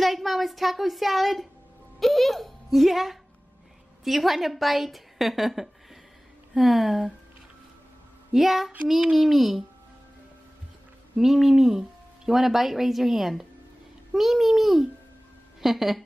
Mama's taco salad? yeah? Do you want a bite? uh, yeah, me, me, me. Me, me, me. You want a bite, raise your hand. Me, me, me.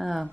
oh,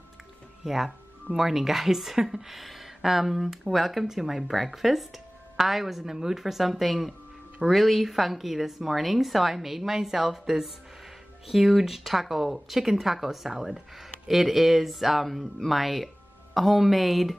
yeah. Morning, guys. um, welcome to my breakfast. I was in the mood for something really funky this morning, so I made myself this huge taco, chicken taco salad. It is um, my homemade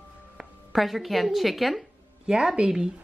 pressure can chicken. Yeah, baby.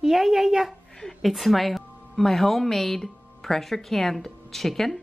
Yeah, yeah, yeah. It's my, my homemade pressure canned chicken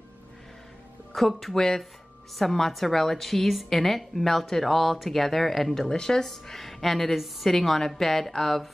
cooked with some mozzarella cheese in it, melted all together and delicious. And it is sitting on a bed of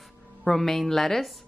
romaine lettuce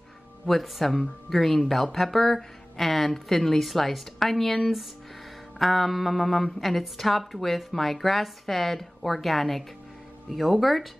with some green bell pepper and thinly sliced onions. Um, um, um, um, and it's topped with my grass-fed organic yogurt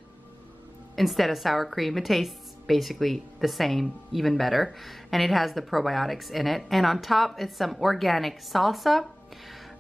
instead of sour cream. It tastes basically the same, even better. And it has the probiotics in it. And on top, it's some organic salsa.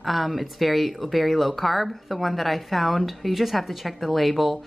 Um, it's very, very low carb, the one that I found. You just have to check the label.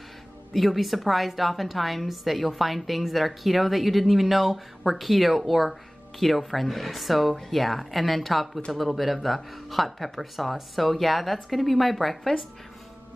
You'll be surprised oftentimes that you'll find things that are keto that you didn't even know were keto or keto friendly. So yeah, and then topped with a little bit of the hot pepper sauce. So yeah, that's gonna be my breakfast.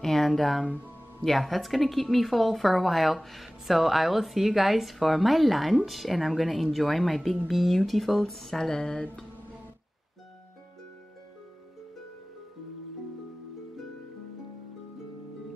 And um, yeah, that's gonna keep me full for a while. So I will see you guys for my lunch and I'm gonna enjoy my big beautiful salad.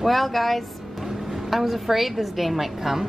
well guys, I was afraid this day might come.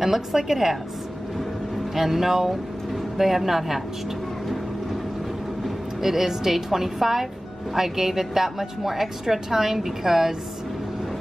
And looks like it has. And no, they have not hatched. It is day 25. I gave it that much more extra time because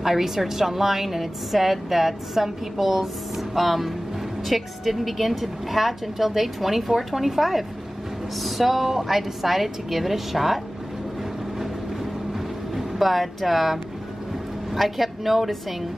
I researched online and it said that some people's um, chicks didn't begin to hatch until day 24, 25. So I decided to give it a shot. But uh, I kept noticing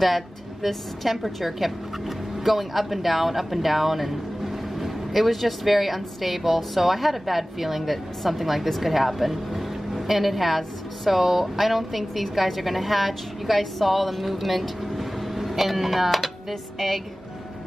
that this temperature kept going up and down, up and down, and it was just very unstable. So I had a bad feeling that something like this could happen. And it has. So I don't think these guys are to hatch. You guys saw the movement in uh, this egg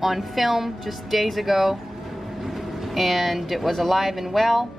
on film just days ago. And it was alive and well.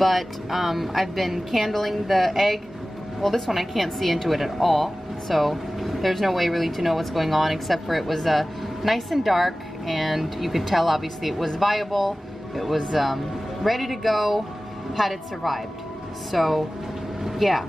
But um, I've been candling the egg. Well, this one I can't see into it at all. So there's no way really to know what's going on except for it was uh, nice and dark and you could tell obviously it was viable. It was um, ready to go had it survived. So yeah,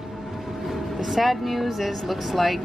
the sad news is looks like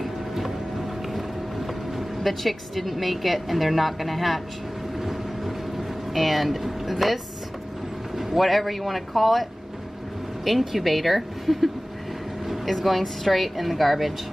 the chicks didn't make it and they're not gonna hatch. And this, whatever you wanna call it, incubator, is going straight in the garbage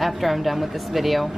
after I'm done with this video.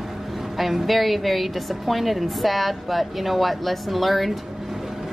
I am very, very disappointed and sad, but you know what, lesson learned.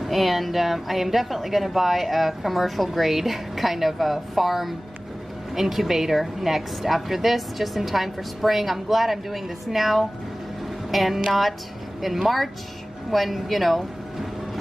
And um, I am definitely going to buy a commercial grade kind of a farm incubator next after this, just in time for spring. I'm glad I'm doing this now and not in March when, you know,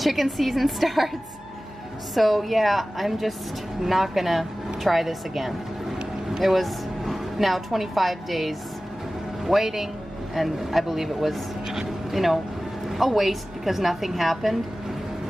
chicken season starts. So yeah, I'm just not gonna try this again. It was now 25 days waiting and I believe it was, you know, a waste because nothing happened,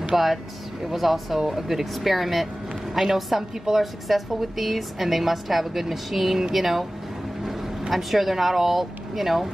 but it was also a good experiment. I know some people are successful with these and they must have a good machine, you know. I'm sure they're not all, you know,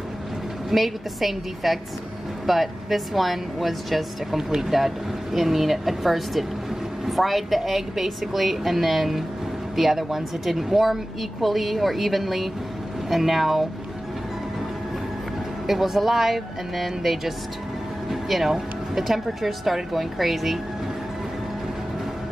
made with the same defects, but this one was just a complete dud. I mean, at first it fried the egg basically, and then the other ones it didn't warm equally or evenly, and now it was alive and then they just, you know, the temperatures started going crazy.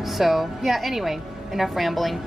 So, yeah, anyway, enough rambling.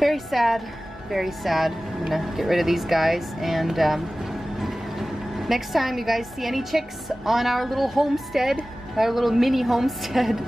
Very sad, very sad. I'm gonna get rid of these guys and um, next time you guys see any chicks on our little homestead, our little mini homestead,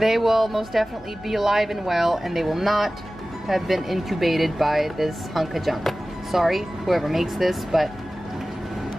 they will most definitely be alive and well and they will not have been incubated by this hunk of junk. Sorry, whoever makes this, but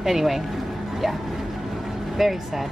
anyway, yeah. Very sad.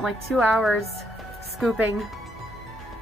Like two hours scooping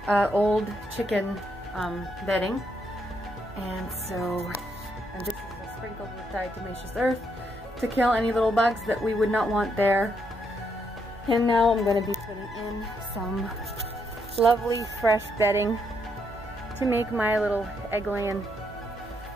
uh, old chicken um, bedding. And so, I'm just sprinkled with diatomaceous earth to kill any little bugs that we would not want there. And now I'm going to be putting in some lovely fresh bedding to make my little egg-laying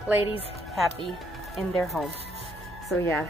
ladies happy in their home. So yeah,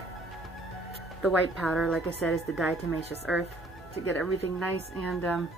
the white powder, like I said, is the diatomaceous earth to get everything nice and um,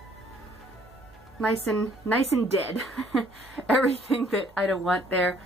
nice and nice and dead. everything that I don't want there,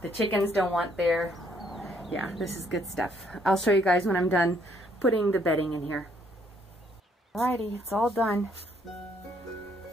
the chickens don't want there. Yeah, this is good stuff. I'll show you guys when I'm done putting the bedding in here. Alrighty, it's all done.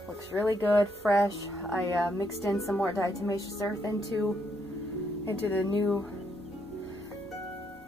Looks really good, fresh. I uh, mixed in some more diatomaceous earth into, into the new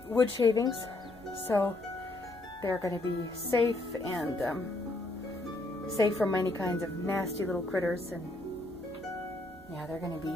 wood shavings. So they're going to be safe and um, safe from any kinds of nasty little critters. And yeah, they're going to be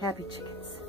happy chickens.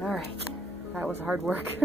Alright, that was hard work.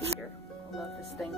Feeder. I love this thing.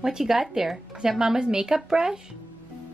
What you got there? Is that Mama's makeup brush?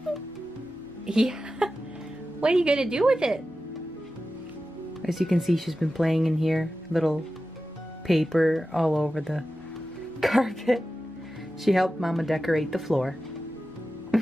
Yeah. what are you gonna do with it? As you can see, she's been playing in here. Little paper all over the carpet. She helped Mama decorate the floor.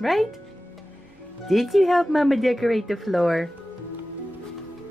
right? Did you help Mama decorate the floor?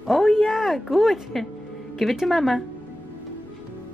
Oh yeah, good. Give it to Mama.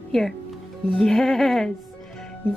Here. Yes.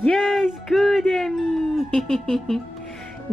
Yes, good Emmy.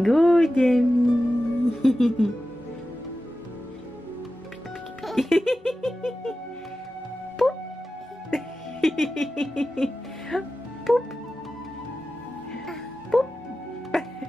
good Emmy. Boop. Boop.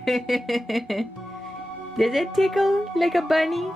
Does it tickle like a bunny?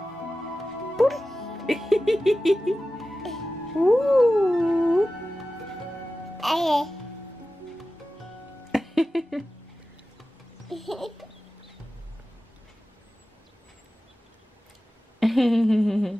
Ooh.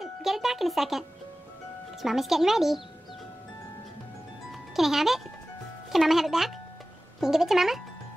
To get it back in a second. Mama's getting ready. Can I have it? Can Mama have it back? Can you give it to Mama?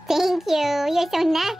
Thank you. You're so nice.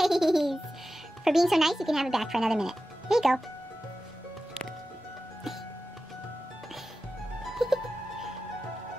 For being so nice, you can have it back for another minute. Here you go.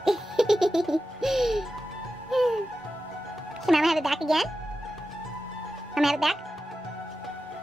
Can Mama have it back again? Mama have it back?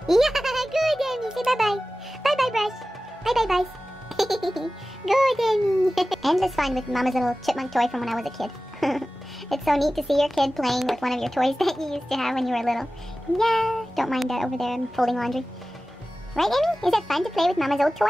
Yeah, good. Say bye-bye. Bye-bye, Brush. Bye-bye, Buzz. Good, Emmy. Endless fun with Mama's little chipmunk toy from when I was a kid. it's so neat to see your kid playing with one of your toys that you used to have when you were little. Yeah, don't mind that over there. I'm folding laundry. Right, Emmy? Is it fun to play with Mama's old toy?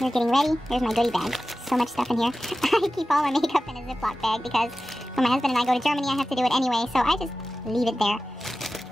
You're getting ready. Here's my goodie bag. So much stuff in here. I keep all my makeup in a Ziploc bag because when my husband and I go to Germany, I have to do it anyway. So I just leave it there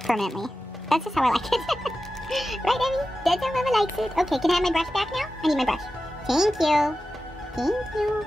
permanently. That's just how I like it. right, Emmy? That's how Mama likes it. Okay, can I have my brush back now? I need my brush. Thank you. Thank you.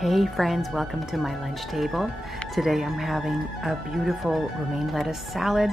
Hey friends, welcome to my lunch table. Today I'm having a beautiful romaine lettuce salad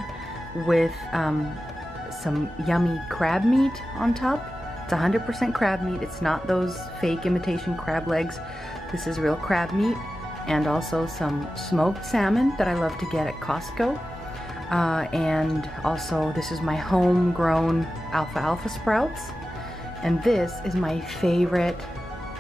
with um, some yummy crab meat on top. It's 100% crab meat. It's not those fake imitation crab legs. This is real crab meat and also some smoked salmon that I love to get at Costco. Uh, and also this is my homegrown alfalfa sprouts. And this is my favorite,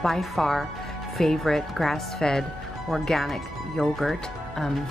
by far, favorite grass-fed organic yogurt. Um,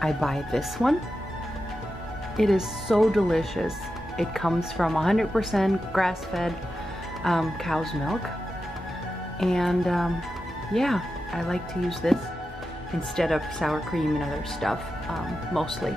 I buy this one. It is so delicious. It comes from 100% grass-fed um, cow's milk. And um, yeah, I like to use this instead of sour cream and other stuff, um, mostly.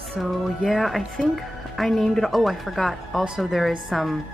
So yeah, I think I named it, oh I forgot, also there is some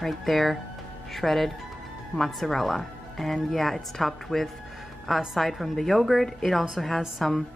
right there, shredded mozzarella. And yeah, it's topped with, aside from the yogurt, it also has some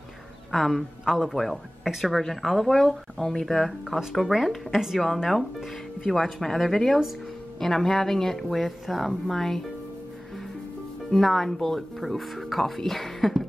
um, olive oil, extra virgin olive oil, only the Costco brand, as you all know, if you watch my other videos. And I'm having it with um, my non-bulletproof coffee.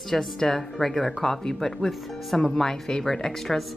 it's just a regular coffee, but with some of my favorite extras.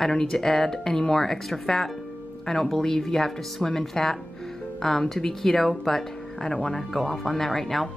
I don't need to add any more extra fat. I don't believe you have to swim in fat um, to be keto, but I don't want to go off on that right now.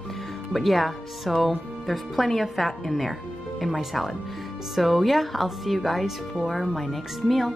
But yeah, so there's plenty of fat in there in my salad. So yeah, I'll see you guys for my next meal.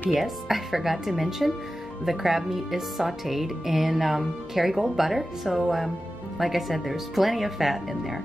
P.S. I forgot to mention the crab meat is sauteed in um, Kerrygold butter. So um, like I said, there's plenty of fat in there.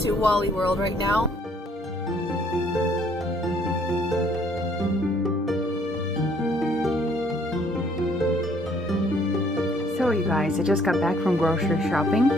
To Wally World right now. So you guys, I just got back from grocery shopping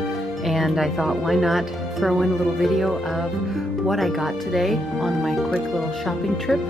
and I thought why not throw in a little video of what I got today on my quick little shopping trip.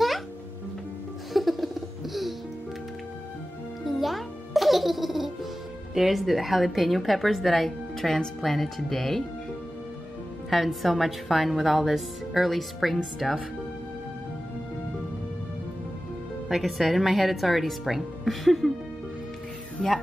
Yeah? yeah? There's the jalapeno peppers that I transplanted today. Having so much fun with all this early spring stuff. Like I said, in my head it's already spring. yeah.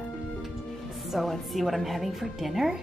So let's see what I'm having for dinner.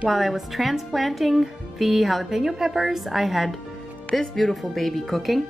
While I was transplanting the jalapeno peppers, I had this beautiful baby cooking.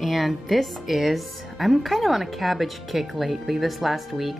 And this is, I'm kind of on a cabbage kick lately this last week.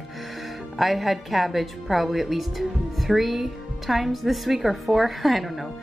I had cabbage probably at least three times this week or four, I don't know.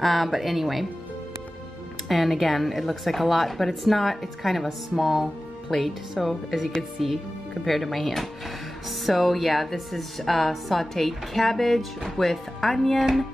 Uh, but anyway, and again, it looks like a lot, but it's not, it's kind of a small plate. So as you can see, compared to my hand. So yeah, this is uh, sauteed cabbage with onion,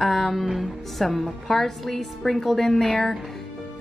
um, some parsley sprinkled in there,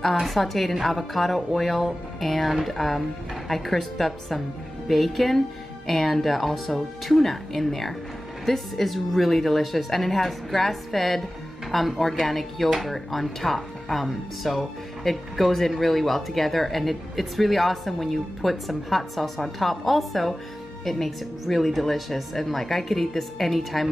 uh, sauteed in avocado oil, and um, I crisped up some bacon and uh, also tuna in there. This is really delicious and it has grass-fed um, organic yogurt on top. Um, so it goes in really well together and it, it's really awesome when you put some hot sauce on top also it makes it really delicious and like I could eat this any time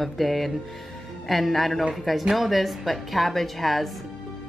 of day and and I don't know if you guys know this but cabbage has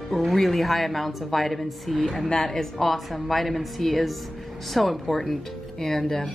really high amounts of vitamin C and that is awesome. Vitamin C is so important. And uh,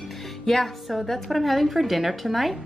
yeah so that's what I'm having for dinner tonight.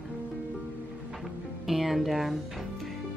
And um,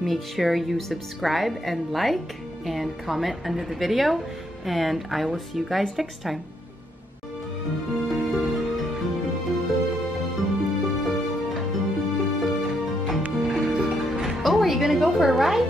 make sure you subscribe and like and comment under the video. And I will see you guys next time. Gonna go for a ride?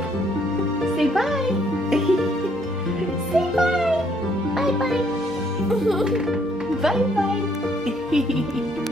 Say bye. Say bye. Bye bye. bye bye.